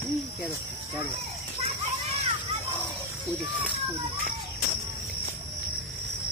चलो चलो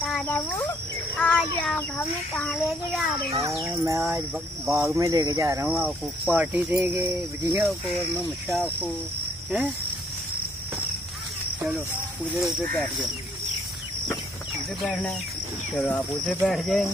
दादाबू आज आप हमें कहाँ लेके जा रहे हैं मैं आज बाग में लेके जा रहा हूँ आपको पार्टी देंगे भजिया को और शाह को हैं चलो उधर उधर बैठ जाओ। उधर बैठना है। चलो, आप उधर बैठ जाए।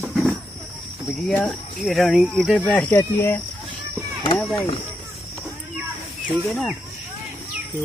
भजिया ये रानी इधर बैठ जाती है। हैं भाई? ठीक है ना तो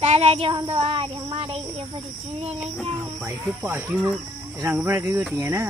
दादाजी हम तो आज हमारे लिए बड़ी चीज़ें लेके आए हैं भाई की पार्टी में रंग बिरंगी होती है ना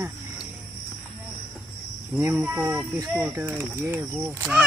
नीमको बिस्कुट ये वो क्या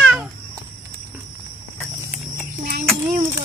मैं नीम को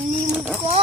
नीम को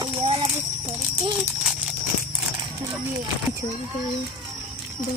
ये वाला बिस्कुट ये छोड़ दो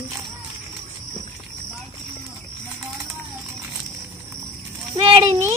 ready,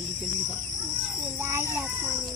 जल्दी जल्दी खाओ इलाज रखने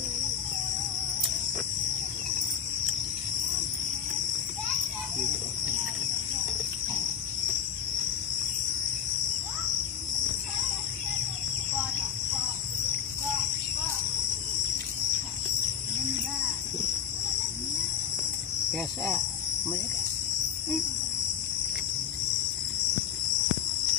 कैसा है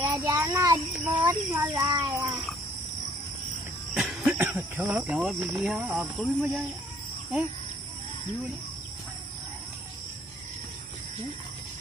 मज़े का जाना बहुत मज़ा आया। अच्छा क्या बीजी हाँ? आपको भी मज़ा आया? हैं?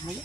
मज़ा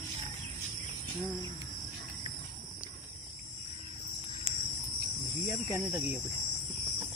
भैया भी कहने लगी है कुछ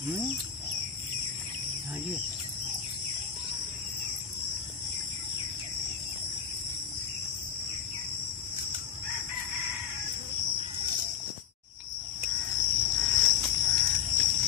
हम्म? हाँ जी।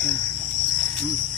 嗯。嗯